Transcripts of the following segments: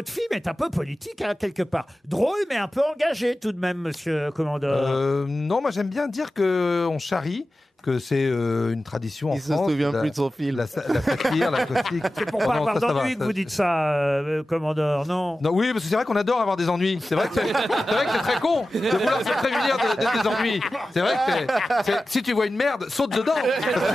votre film est un peu politique, hein, quelque part. Drôle, mais un peu engagé tout de même, monsieur commandeur. Euh, non, moi j'aime bien dire que on charrie, que c'est euh, une tradition en Il se France. souvient la- plus de son film. La, sa- la satire, la caustique. C'est pour Oh pas non, avoir d'ennui que vous dites ça, euh, commandeur, non Non, oui, parce que c'est vrai qu'on adore avoir des ennuis. C'est vrai que c'est c'est vrai que c'est très con de vouloir se prémunir de, de tes ennuis. C'est vrai que c'est- c'est- si tu vois une merde, saute dedans.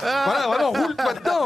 Voilà,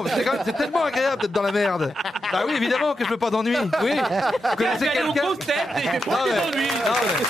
C'est quand même- c'est tellement agréable d'être dans la merde. Bah oui, évidemment que je veux pas d'ennuis. Oui. Vous connaissez Allez aux quelqu'un grosses têtes et il fait Non, pas des mais- ennuis. non, mais-